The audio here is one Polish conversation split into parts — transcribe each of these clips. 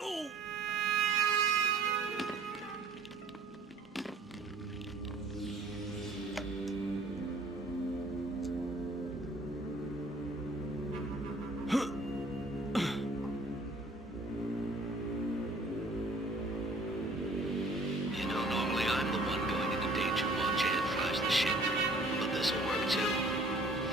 You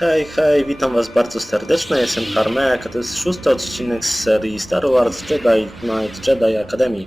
Hej, hej, witam was bardzo serdecznie, jestem Karmek, a to jest szósty odcinek z serii Star Wars Jedi Knight Jedi Academy.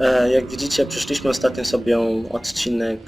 E, jak widzicie, przyszliśmy ostatnio sobie odcinek,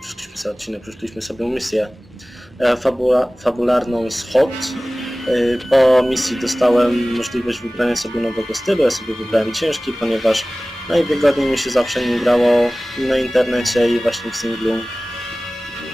przyszliśmy sobie odcinek, przyszliśmy sobie misję e, fabula, fabularną Schod. E, po misji dostałem możliwość wybrania sobie nowego stylu, ja sobie wybrałem ciężki, ponieważ najwygodniej mi się zawsze nie grało na internecie i właśnie w singlu.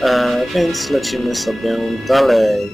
E, więc lecimy sobie dalej.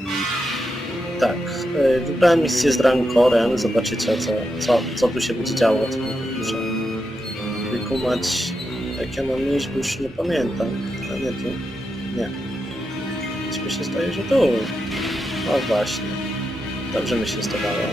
Tak, e, wybrałem misję z Rancorem, zobaczycie co, co, co tu się będzie działo. Muszę wykumać jak ja mam iść, bo już nie pamiętam. A nie tu. Nie. Coś mi się zdaje, że tu. O właśnie. Dobrze mi się zdawało.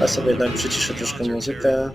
A sobie jednak przyciszę troszkę muzykę.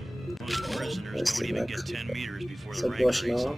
Jest jednak get 10 meters before za the rank głośno.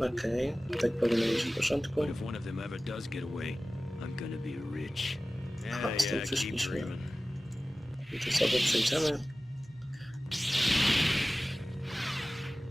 Okej, tak powinno być w porządku. Aha, z tym przyszliśmy. I tu sobie przejdziemy.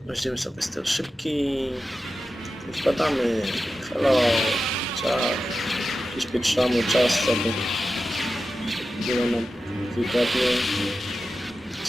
Weźmiemy sobie styl szybki. I Wkładamy. Halo. Czas. Przyspieszamy czas sobie. Było nam wygodnie.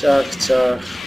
Ciach, ciach.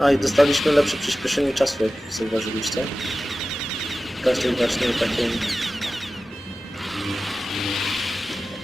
A i dostaliśmy lepsze przyspieszenie czasu, jak zauważyliście. Każdej właśnie takiej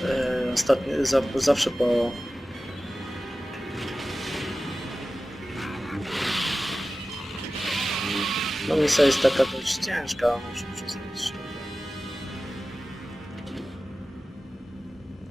e, ostatnio, za, zawsze po No misja jest taka dość ciężka, muszę przyznać.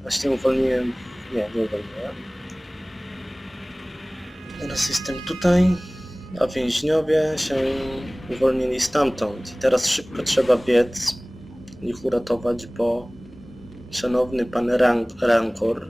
Właśnie uwolniłem... Nie, nie uwolniłem. Teraz jestem tutaj, a więźniowie się uwolnili stamtąd. I teraz szybko trzeba biec, ich uratować, bo szanowny pan Rank Rancor,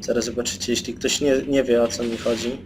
zaraz zobaczycie, jeśli ktoś nie, nie wie o co mi chodzi,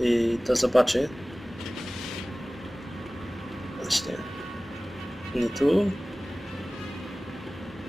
i to zobaczy, Właśnie. Nie tu?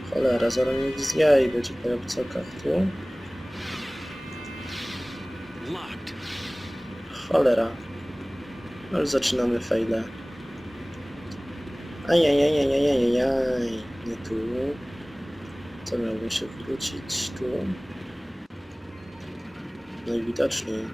Cholera, zaraz mnie zja i będzie po jabłcokach. Tu? Cholera. Już zaczynamy fejle. Ajajajajajajajaj. Nie tu. Co miałbym się wrócić? Tu. Najwidoczniej.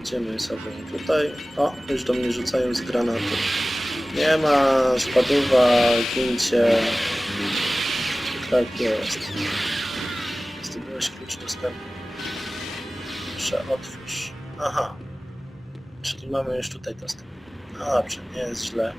Idziemy sobie tutaj. O, już do mnie rzucają z granatu. Nie ma spaduwa, gincie. Tak jest. Zdobyłeś klucz. Proszę, otwórz. Aha. Czyli mamy już tutaj dostęp. Dobrze, nie jest źle.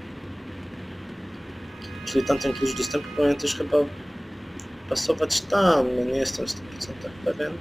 Czyli tamten klucz dostępu powinien też chyba pasować tam. No nie jestem w 100% pewien.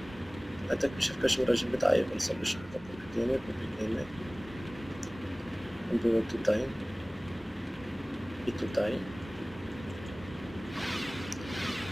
Ale tak mi się w każdym razie wydaje, więc sobie szybko pobiegniemy, pobiegniemy. Było tutaj. I tutaj.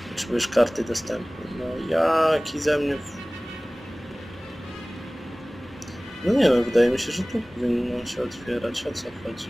Potrzebujesz karty dostępu. No jaki ze mnie... No nie wiem, wydaje mi się, że tu powinno się otwierać. O co chodzi?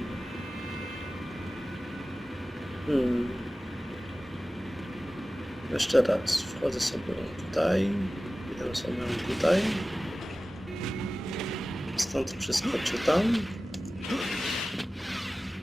Hmm. Jeszcze raz. Wchodzę sobie tutaj. Idę sobie tutaj. Stąd przeskoczę tam.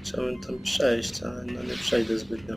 Chciałbym tam przejść, ale no nie przejdę zbytnio.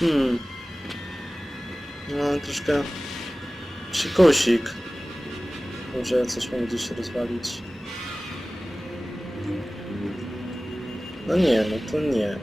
Hmm. No troszkę psikusik. Może coś mam gdzieś rozwalić. No nie, no to nie.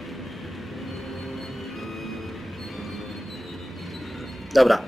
Dobra.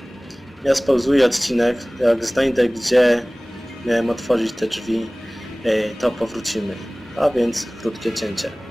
Ja spauzuję odcinek. Jak znajdę gdzie miałem otworzyć te drzwi, e, to powrócimy. A więc krótkie cięcie.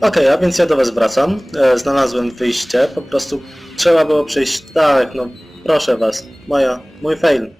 Okej, a więc ja do Was wracam. E, znalazłem wyjście. Po prostu trzeba było przejść... Tak, no proszę Was. Moja, mój fail.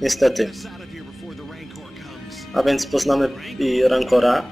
Niestety. A więc poznamy i Rancora.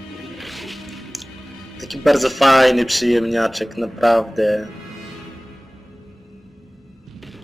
Taki bardzo fajny przyjemniaczek, naprawdę.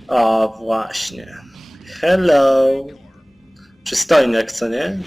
O, właśnie. Hello. Przystojniak, co nie?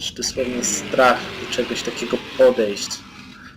Już dosłownie strach do czegoś takiego podejść.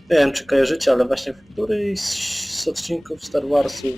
Nie wiem, czy kojarzycie, ale właśnie w którymś z odcinków Star Warsów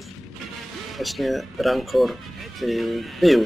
właśnie Rancor y, był.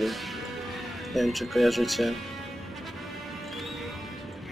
Nie wiem, czy kojarzycie.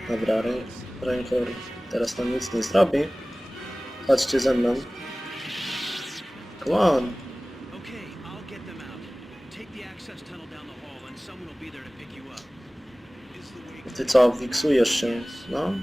Dobra, Ran- Rancor teraz nam nic nie zrobi. Chodźcie ze mną. Come on. Okay, I'll get them out. Take the access tunnel down the hall and someone will be there to pick you up. Ty co, wiksujesz się? No?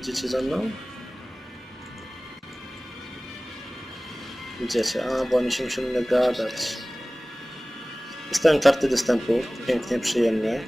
Idziecie ze mną? Idziecie, a bo oni się muszą nagadać. Dostałem karty dostępu, pięknie, przyjemnie.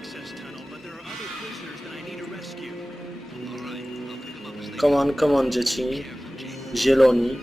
they Come on, come on dzieci. Zieloni.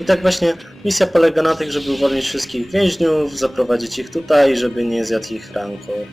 I tak właśnie misja polega na tym, żeby uwolnić wszystkich więźniów, zaprowadzić ich tutaj, żeby nie zjadł ich rancor.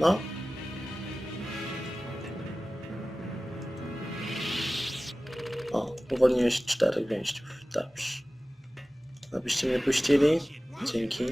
No. O, uwolniłeś czterech więźniów. Dobrze. Abyście mnie puścili? Dzięki.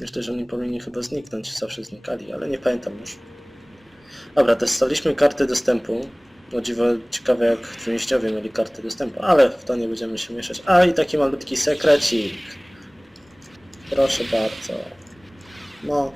Myślę, że oni powinni chyba zniknąć, zawsze znikali, ale nie pamiętam już. Dobra, dostaliśmy karty dostępu. O dziwo ciekawe jak więźniowie mieli karty dostępu, ale w to nie będziemy się mieszać. A i taki malutki sekrecik. Proszę bardzo. No.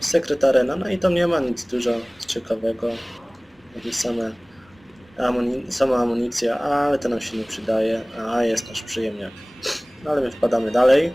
Sekretarena, no i tam nie ma nic dużo ciekawego. Jakieś same amuni sama amunicja, ale to nam się nie przydaje. A jest nasz przyjemniak. No ale my wpadamy dalej.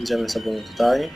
Idziemy sobie tutaj.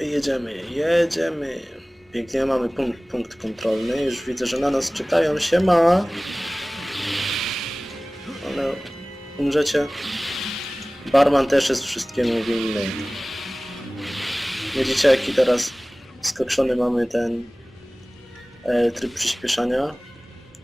Jedziemy, jedziemy. Pięknie, mamy punkt, punkt kontrolny. Już widzę, że na nas czekają. Siema! Ale umrzecie. Barman też jest wszystkiemu winny. Widzicie, jaki teraz skoczony mamy ten e, tryb przyspieszania.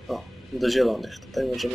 O, do zielonych. Tutaj możemy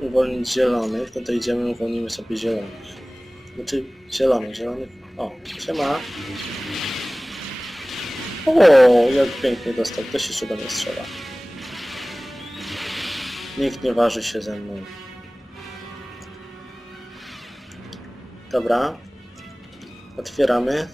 uwolnić zielonych. No to idziemy, uwolnimy sobie zielonych. Znaczy zielonych, zielonych. O, siema. O, jak pięknie dostał. Ktoś jeszcze do mnie strzela. Nikt nie waży się ze mną. Dobra. Otwieramy.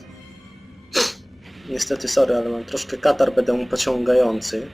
Niestety, sorry, ale mam troszkę katar, będę pociągający.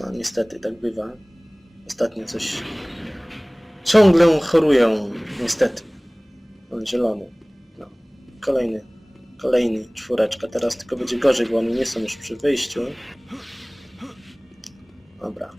No niestety, tak bywa. Ostatnio coś... Ciągle choruję, niestety. On zielony. No. Kolejny. Kolejny, czwóreczka. Teraz tylko będzie gorzej, bo oni nie są już przy wyjściu. Dobra.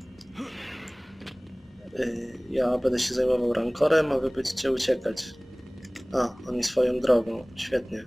Yy, ja będę się zajmował rankorem, a wy będziecie uciekać. A, oni swoją drogą. Świetnie.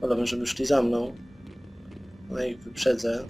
Wolałbym, żeby szli za mną. No i wyprzedzę.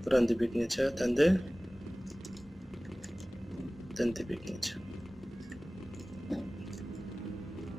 Którędy biegniecie? Tędy? Tędy biegniecie.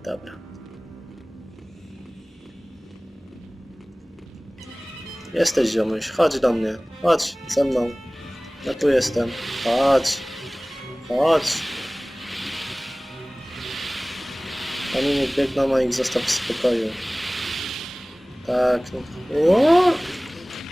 Dobra. Jesteś ziomuś, chodź do mnie. Chodź ze mną. Ja tu jestem. Chodź. Chodź. Oni niech biegną, a ich zostaw w spokoju. Tak. O!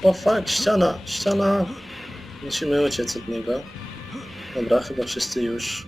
O fuck, ściana, ściana. Musimy uciec od niego. Dobra, chyba wszyscy już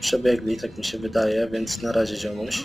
przebiegli, tak mi się wydaje, więc na razie ziomuś.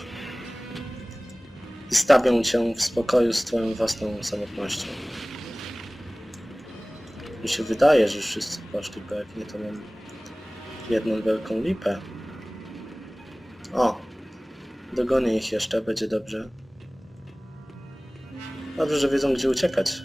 I stawią cię w spokoju z twoją własną samotnością. Mi się wydaje, że wszyscy poszli, bo jak nie to mam jedną wielką lipę. O! Dogonię ich jeszcze, będzie dobrze. Dobrze, że wiedzą gdzie uciekać.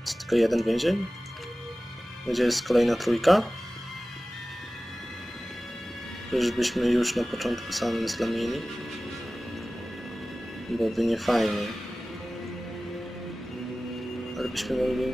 Jest tylko jeden więzień? Gdzie jest kolejna trójka? Czyżbyśmy już na początku samym zlamili? Byłoby niefajnie. Ale byśmy mogli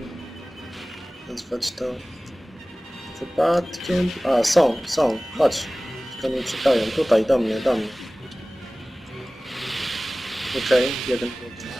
nazwać to wypadkiem. A, są, są, chodź. Tylko nie czekają. Tutaj, do mnie, do mnie. Okej, jeden biegnie.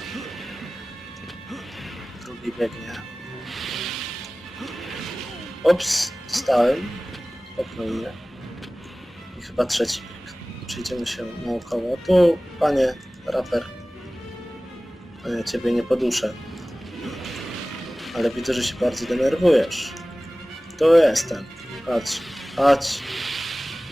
Drugi biegnie. Ups, Dostałem. Spokojnie. I chyba trzeci bieg. Przejdziemy się naokoło. Tu, panie raper. Panie, ciebie nie poduszę. Ale widzę, że się bardzo denerwujesz. Tu jestem. Chodź, chodź.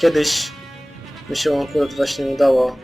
Kiedyś mi się akurat właśnie udało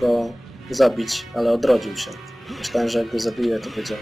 go zabić, ale odrodził się. Myślałem, że jak go zabiję, to będzie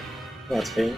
łatwiej.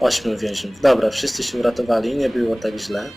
Ośmiu więźniów. Dobra, wszyscy się uratowali, nie było tak źle.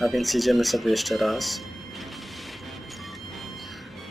A więc jedziemy sobie jeszcze raz.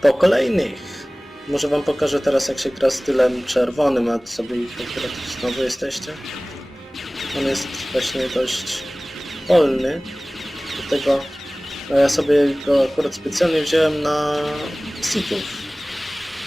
Po kolejnych. Może wam pokażę teraz jak się gra stylem czerwonym, a sobie ich akurat znowu jesteście. On jest właśnie dość wolny. Dlatego no ja sobie go akurat specjalnie wziąłem na sitów.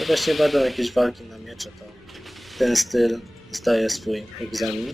No właśnie będą jakieś walki na miecze, to ten styl zdaje swój egzamin.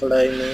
Kolejny.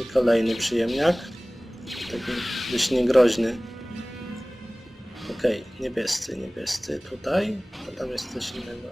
I kolejny przyjemniak. Taki dość niegroźny. Okej, niebiescy, niebiescy tutaj. A tam jest coś innego.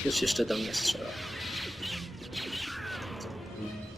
Ktoś jeszcze tam nie strzela.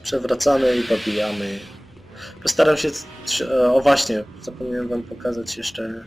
Przewracamy i dobijamy. Postaram się... e, O właśnie, zapomniałem wam pokazać jeszcze...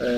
E,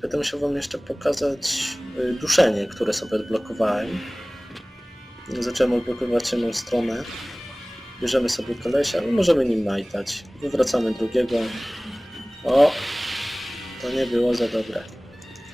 Będę musiał wam jeszcze pokazać e, duszenie, które sobie odblokowałem. Zacząłem odblokować jedną stronę. Bierzemy sobie kolesia i możemy nim majtać. Wywracamy drugiego. O! To nie było za dobre.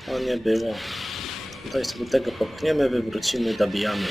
To nie było. Tutaj sobie tego popchniemy, wywrócimy, dobijamy.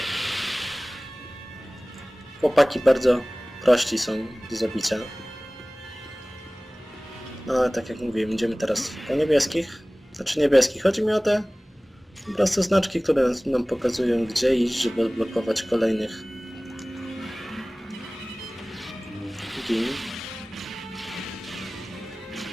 Chłopaki bardzo prości są do zabicia. No ale tak jak mówiłem, idziemy teraz po niebieskich. Znaczy niebieskich. Chodzi mi o te po prostu znaczki, które nam pokazują gdzie iść, żeby odblokować kolejnych gin.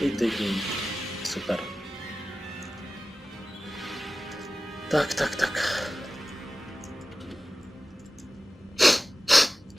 I ty gin. Super. Tak, tak, tak.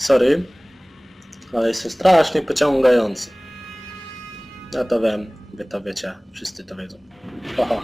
Sorry, ale jest to strasznie pociągający. Ja to wiem, wy to wiecie, wszyscy to wiedzą. Aha.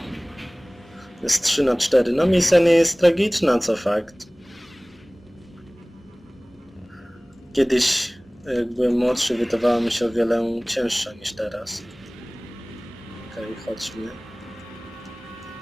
Jest 3 na 4. No misja nie jest tragiczna, co fakt. Kiedyś, jak byłem młodszy, wydawała mi się o wiele cięższa niż teraz. Okej, chodźmy.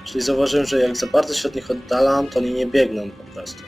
Czyli zauważyłem, że jak za bardzo się od nich oddalam, to oni nie biegną po prostu.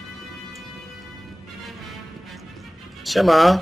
Siema,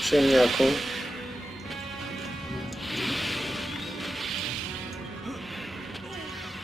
przyjemniaku.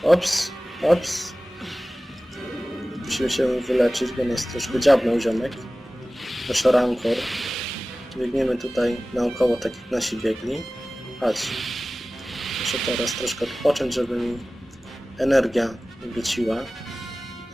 Ops, ops. Musimy się wyleczyć, bo nas troszkę dziabnął ziomek. Nasz rankor. Biegniemy tutaj naokoło, tak jak nasi biegli. Chodź. Muszę teraz troszkę odpocząć, żeby mi energia wróciła.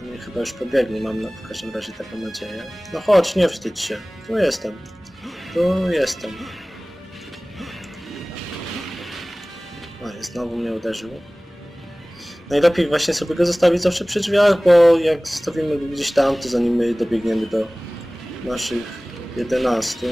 Oni chyba już pobiegli, mam w każdym razie taką nadzieję. No chodź, nie wstydź się. Tu jestem. Tu jestem. O, i znowu mnie uderzył. Najlepiej właśnie sobie go zostawić zawsze przy drzwiach, bo jak zostawimy go gdzieś tam, to zanim my dobiegniemy do naszych 11,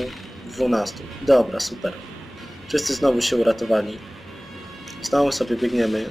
12. Dobra, super. Wszyscy znowu się uratowali. Znowu sobie biegniemy.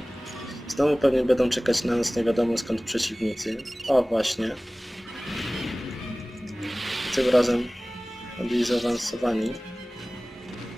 Znowu pewnie będą czekać na nas nie wiadomo skąd przeciwnicy. O, właśnie. Tym razem byli zaawansowani.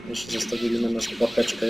Już zostawili na naszą łapeczkę.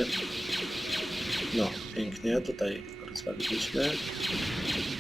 No, pięknie. Tutaj rozwaliliśmy.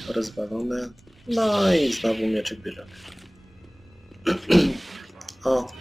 Rozwalone. No i znowu mieczyk bierzemy. o.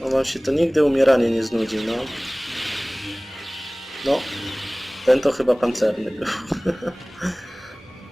No wam się to nigdy umieranie nie znudzi, no. No. Ten to chyba pancerny był.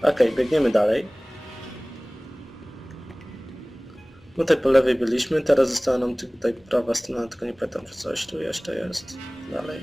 Okej, biegniemy dalej. Tutaj po lewej byliśmy, teraz została nam tutaj prawa strona, tylko nie pamiętam czy coś tu jeszcze jest dalej.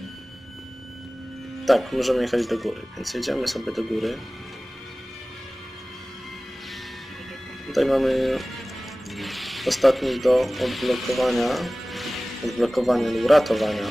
Tak, możemy jechać do góry, więc jedziemy sobie do góry. Tutaj mamy ostatni do odblokowania, odblokowania lub ratowania.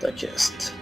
Tak jest.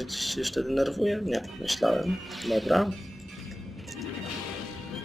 Gdzieś się jeszcze denerwuje? Nie, myślałem. Dobra.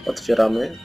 Otwieramy.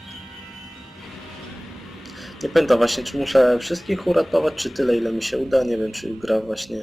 Nie pamiętam właśnie, czy muszę wszystkich uratować, czy tyle, ile mi się uda. Nie wiem, czy gra właśnie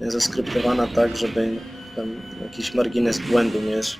jest zaskryptowana tak, żeby tam jakiś margines błędu mieć.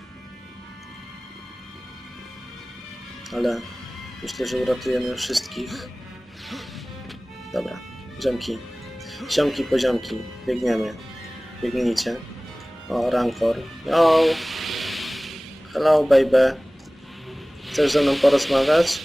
Ale myślę, że uratujemy wszystkich. Dobra, ziomki. Ziomki, poziomki. Biegniemy. Biegnijcie. O, Rancor. Yo! Hello, baby. Chcesz ze mną porozmawiać?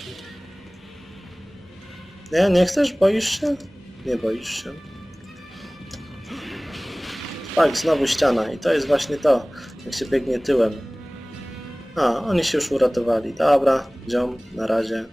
Nie, nie chcesz? Boisz się? Nie boisz się. Tak, znowu ściana i to jest właśnie to, jak się biegnie tyłem. A, oni się już uratowali. Dobra, ziom, na razie.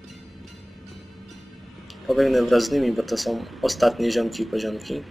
Pobiegnę wraz z nimi, bo to są ostatnie ziomki i poziomki.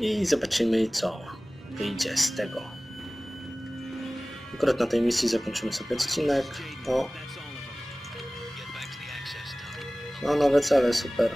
I zobaczymy, co wyjdzie z tego. Akurat na tej misji zakończymy sobie odcinek. O, no nowe cele, super.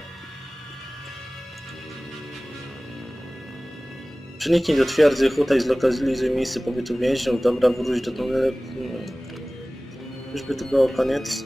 Przeniknij do twierdzy, hutaj, zlokalizuj miejsce pobytu więźniów, dobra, wróć do tunelu. Już by to było koniec.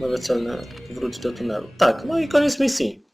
Nowe celne, wróć do tunelu. Tak, no i koniec misji.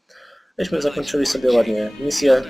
Myśmy zakończyli sobie ładnie misję.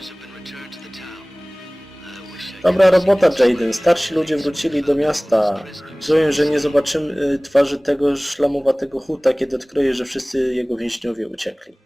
Dobra robota, Jaden. Starsi ludzie wrócili do miasta. Czuję, że nie zobaczymy y, twarzy tego szlamowatego huta, kiedy odkryje, że wszyscy jego więźniowie uciekli.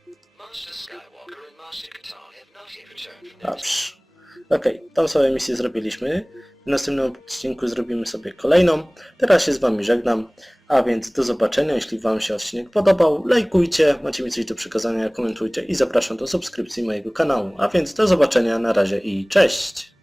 Okej, tą sobie misję zrobiliśmy. W następnym odcinku zrobimy sobie kolejną. Teraz się z Wami żegnam. A więc do zobaczenia. Jeśli Wam się odcinek podobał, lajkujcie, macie mi coś do przekazania, komentujcie i zapraszam do subskrypcji mojego kanału. A więc do zobaczenia, na razie i cześć!